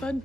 Bud.